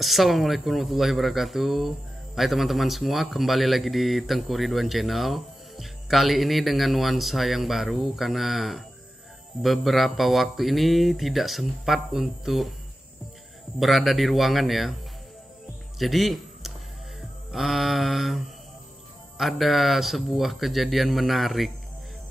Assalamualaikum warahmatullahi wabarakatuh. Hai teman-teman semua kembali lagi di Tengku Ridwan Channel. Kali ini dengan nuansa yang baru karena beberapa waktu ini tidak sempat untuk berada di ruangan ya. Jadi uh, ada sebuah kejadian menarik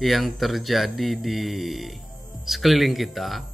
yang terjadi di sekeliling kita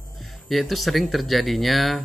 yaitu sering terjadinya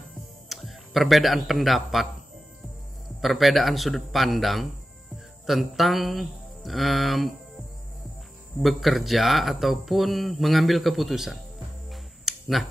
perbedaan pendapat, perbedaan sudut pandang tentang um, bekerja ataupun mengambil keputusan. Nah,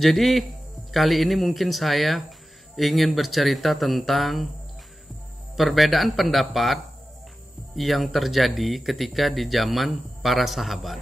jadi kali ini mungkin saya ingin bercerita tentang perbedaan pendapat yang terjadi ketika di zaman para sahabat,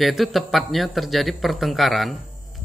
yaitu tepatnya terjadi pertengkaran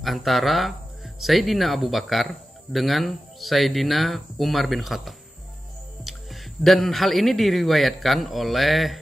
antara Sayyidina Abu Bakar dengan Sayyidina Umar bin Khattab. Dan hal ini diriwayatkan oleh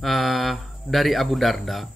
uh, dari Abu Darda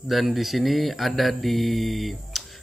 dan di sini ada di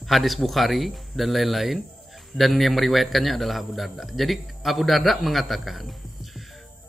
hadis Bukhari dan lain-lain dan yang meriwayatkannya adalah Abu Darda. Jadi Abu Darda mengatakan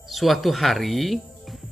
suatu hari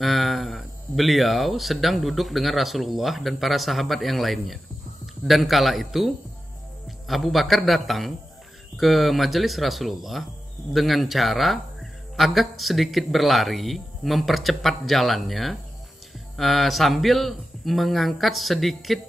uh, beliau sedang duduk dengan Rasulullah dan para sahabat yang lainnya. Dan kala itu Abu Bakar datang ke majelis Rasulullah dengan cara agak sedikit berlari, mempercepat jalannya uh, sambil mengangkat sedikit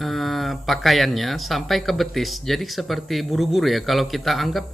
uh, pakaiannya sampai ke betis. Jadi seperti buru-buru ya kalau kita anggap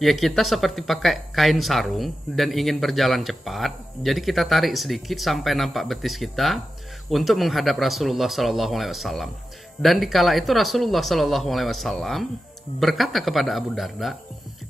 ya kita seperti pakai kain sarung dan ingin berjalan cepat. Jadi kita tarik sedikit sampai nampak betis kita untuk menghadap Rasulullah Shallallahu Alaihi Wasallam. Dan dikala itu Rasulullah Wasallam berkata kepada Abu Darda,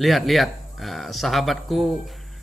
lihat lihat uh, sahabatku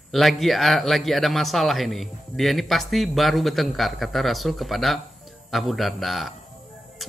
lagi uh, lagi ada masalah ini. Dia ini pasti baru bertengkar kata Rasul kepada Abu Darda.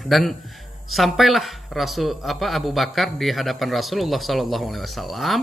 Dan sampailah Rasul apa Abu Bakar di hadapan Rasulullah Shallallahu Alaihi Wasallam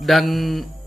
dan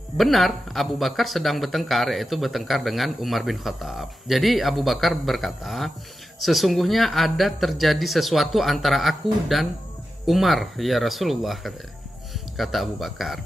benar Abu Bakar sedang bertengkar yaitu bertengkar dengan Umar bin Khattab. Jadi Abu Bakar berkata, sesungguhnya ada terjadi sesuatu antara aku dan Umar ya Rasulullah kata kata Abu Bakar.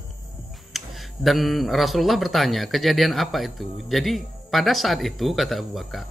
Dan Rasulullah bertanya kejadian apa itu? Jadi pada saat itu kata Abu Bakar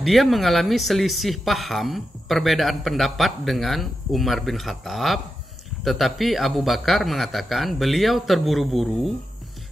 dia mengalami selisih paham perbedaan pendapat dengan Umar bin Khattab tetapi Abu Bakar mengatakan beliau terburu-buru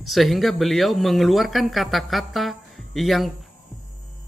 sehingga beliau mengeluarkan kata-kata yang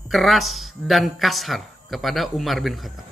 keras dan kasar kepada Umar bin Khattab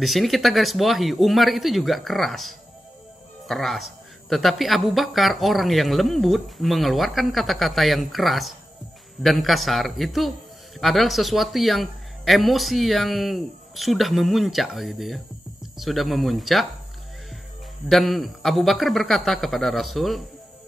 di sini kita garis bawahi, Umar itu juga keras. Keras. Tetapi Abu Bakar orang yang lembut mengeluarkan kata-kata yang keras dan kasar itu adalah sesuatu yang emosi yang sudah memuncak gitu ya. Sudah memuncak dan Abu Bakar berkata kepada Rasul,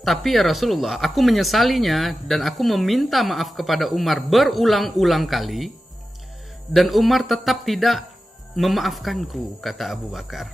"Tapi ya Rasulullah, aku menyesalinya dan aku meminta maaf kepada Umar berulang-ulang kali." Dan Umar tetap tidak memaafkanku, kata Abu Bakar.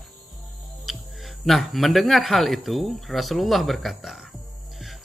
Nah, mendengar hal itu, Rasulullah berkata,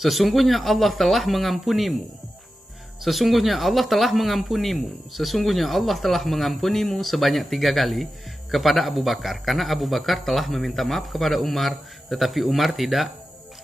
Sesungguhnya Allah telah mengampunimu. Sesungguhnya Allah telah mengampunimu. Sesungguhnya Allah telah mengampunimu sebanyak tiga kali kepada Abu Bakar. Karena Abu Bakar telah meminta maaf kepada Umar, tetapi Umar tidak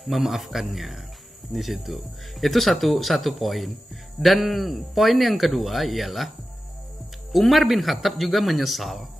memaafkannya. Di situ. Itu satu satu poin. Dan poin yang kedua ialah Umar bin Khattab juga menyesal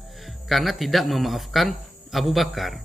karena tidak memaafkan Abu Bakar.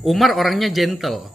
Umar orangnya gentle.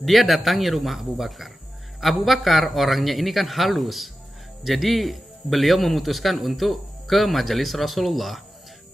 Dia datangi rumah Abu Bakar. Abu Bakar orangnya ini kan halus. Jadi beliau memutuskan untuk ke majelis Rasulullah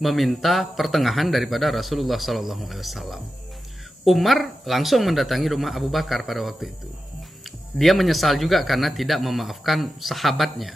meminta pertengahan daripada Rasulullah Shallallahu Alaihi Wasallam. Umar langsung mendatangi rumah Abu Bakar pada waktu itu. Dia menyesal juga karena tidak memaafkan sahabatnya.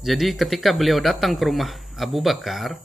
Jadi ketika beliau datang ke rumah Abu Bakar,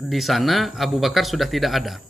di sana Abu Bakar sudah tidak ada.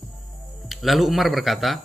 Lalu Umar berkata,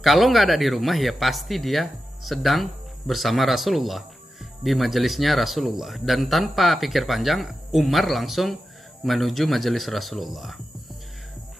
kalau nggak ada di rumah ya pasti dia sedang bersama Rasulullah di majelisnya Rasulullah dan tanpa pikir panjang Umar langsung menuju majelis Rasulullah.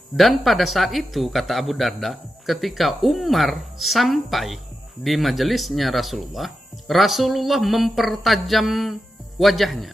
Dan pada saat itu kata Abu Darda, ketika Umar sampai di majelisnya Rasulullah, Rasulullah mempertajam wajahnya,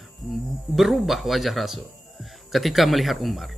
berubah wajah Rasul ketika melihat Umar.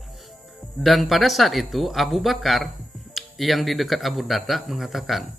Dan pada saat itu Abu Bakar yang di dekat Abu Darda mengatakan,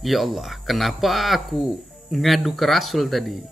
Ya Allah, kenapa aku ngadu ke Rasul tadi?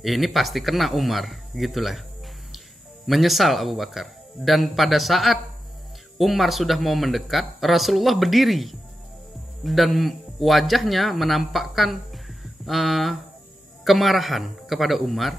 Ini pasti kena Umar, gitulah. Menyesal Abu Bakar. Dan pada saat Umar sudah mau mendekat, Rasulullah berdiri dan wajahnya menampakkan uh, kemarahan kepada Umar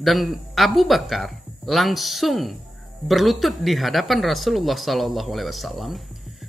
dan Abu Bakar langsung berlutut di hadapan Rasulullah Sallallahu Alaihi Wasallam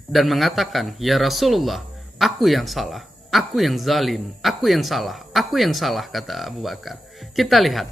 dan mengatakan, Ya Rasulullah, aku yang salah, aku yang zalim, aku yang salah, aku yang salah kata Abu Bakar. Kita lihat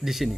di sini.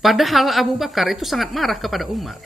Padahal Abu Bakar itu sangat marah kepada Umar.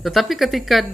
Tetapi ketika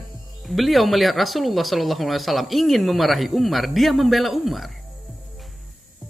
beliau melihat Rasulullah SAW ingin memarahi Umar, dia membela Umar.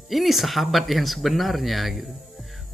Ini sahabat yang sebenarnya gitu.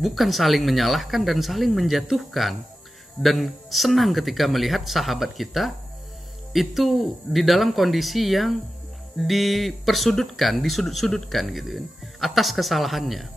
Bukan saling menyalahkan dan saling menjatuhkan. Dan senang ketika melihat sahabat kita itu di dalam kondisi yang dipersudutkan, disudut-sudutkan gitu kan, atas kesalahannya.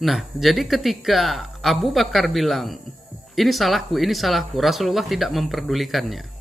Nah, jadi ketika Abu Bakar bilang, ini salahku, ini salahku, Rasulullah tidak memperdulikannya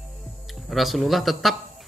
Rasulullah tetap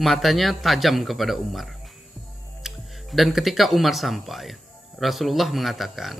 matanya tajam kepada Umar. Dan ketika Umar sampai, Rasulullah mengatakan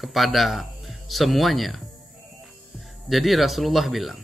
kepada semuanya. Jadi Rasulullah bilang,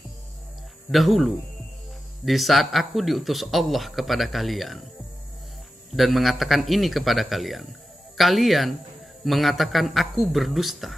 "Dahulu di saat aku diutus Allah kepada kalian dan mengatakan ini kepada kalian, kalian mengatakan aku berdusta."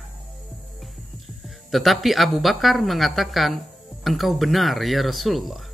Tetapi Abu Bakar mengatakan, "Engkau benar ya Rasulullah."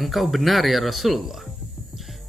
engkau benar ya Rasulullah.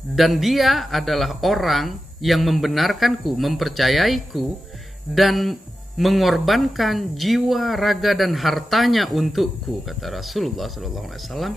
Dan dia adalah orang yang membenarkanku, mempercayaiku, dan mengorbankan jiwa, raga, dan hartanya untukku, kata Rasulullah SAW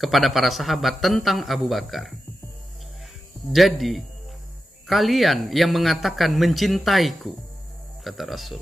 kepada para sahabat tentang Abu Bakar. Jadi, kalian yang mengatakan mencintaiku, kata Rasul,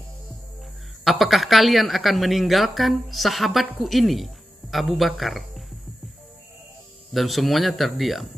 apakah kalian akan meninggalkan sahabatku ini, Abu Bakar, dan semuanya terdiam.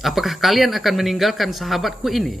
Apakah kalian akan meninggalkan sahabatku ini?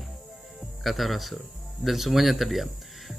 Kata Rasul. Dan semuanya terdiam.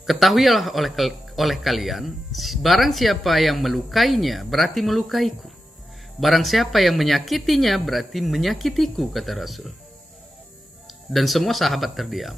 Ketahuilah oleh oleh kalian, barang siapa yang melukainya berarti melukaiku. Barang siapa yang menyakitinya berarti menyakitiku, kata Rasul. Dan semua sahabat terdiam.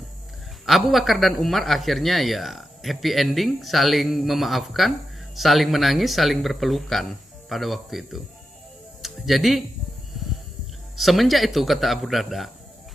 Abu Bakar dan Umar akhirnya ya happy ending, saling memaafkan, saling menangis, saling berpelukan pada waktu itu. Jadi semenjak itu kata Abu Darda,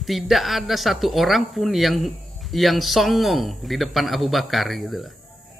tidak ada satu orang pun yang yang songong di depan Abu Bakar gitu lah.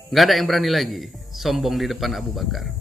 Nggak ada yang berani lagi sombong di depan Abu Bakar.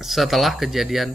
Setelah kejadian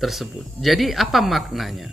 tersebut. Jadi apa maknanya?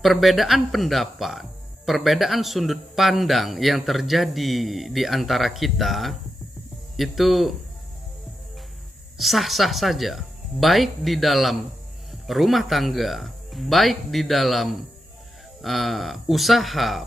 Perbedaan pendapat, perbedaan sudut pandang yang terjadi di antara kita itu sah-sah saja baik di dalam rumah tangga, baik di dalam uh, usaha,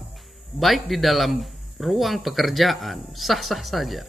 baik di dalam ruang pekerjaan, sah-sah saja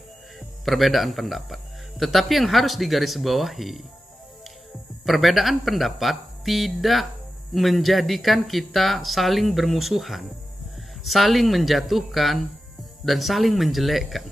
perbedaan pendapat. Tetapi yang harus digarisbawahi, perbedaan pendapat tidak menjadikan kita saling bermusuhan, saling menjatuhkan, dan saling menjelekkan.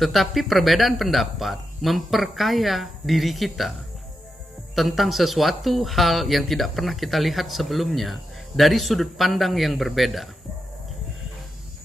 Tetapi perbedaan pendapat memperkaya diri kita tentang sesuatu hal yang tidak pernah kita lihat sebelumnya dari sudut pandang yang berbeda.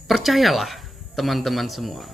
Percayalah, teman-teman semua,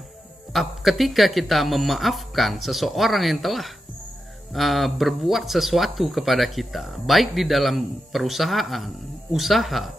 ketika kita memaafkan seseorang yang telah uh, berbuat sesuatu kepada kita, baik di dalam perusahaan, usaha,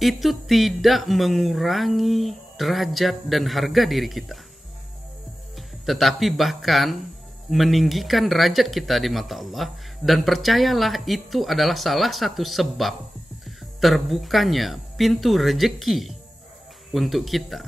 itu tidak mengurangi derajat dan harga diri kita. Tetapi bahkan meninggikan derajat kita di mata Allah dan percayalah itu adalah salah satu sebab terbukanya pintu rejeki untuk kita,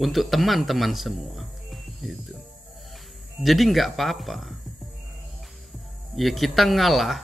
untuk teman-teman semua. Gitu. Jadi nggak apa-apa. Ya kita ngalah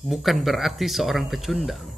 bukan berarti seorang pecundang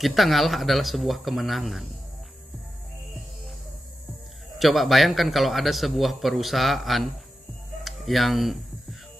kita ngalah adalah sebuah kemenangan. Coba bayangkan kalau ada sebuah perusahaan yang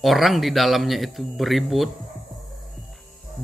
orang di dalamnya itu beribut,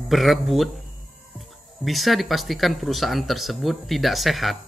berebut, bisa dipastikan perusahaan tersebut tidak sehat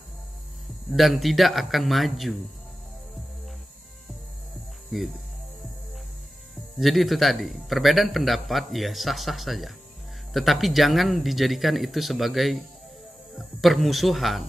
dan tidak akan maju. Gitu. Jadi itu tadi, perbedaan pendapat ya sah-sah saja. Tetapi jangan dijadikan itu sebagai permusuhan,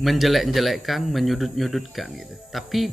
menjelek-jelekkan, menyudut-nyudutkan gitu. Tapi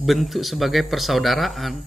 bentuk sebagai persaudaraan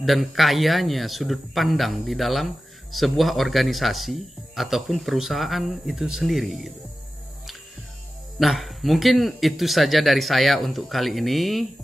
dan kayanya sudut pandang di dalam sebuah organisasi ataupun perusahaan itu sendiri gitu. Nah, mungkin itu saja dari saya untuk kali ini.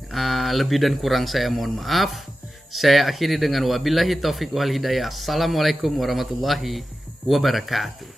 Uh, lebih dan kurang saya mohon maaf. Saya akhiri dengan wabillahi taufik wal hidayah. Assalamualaikum warahmatullahi wabarakatuh.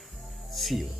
See you.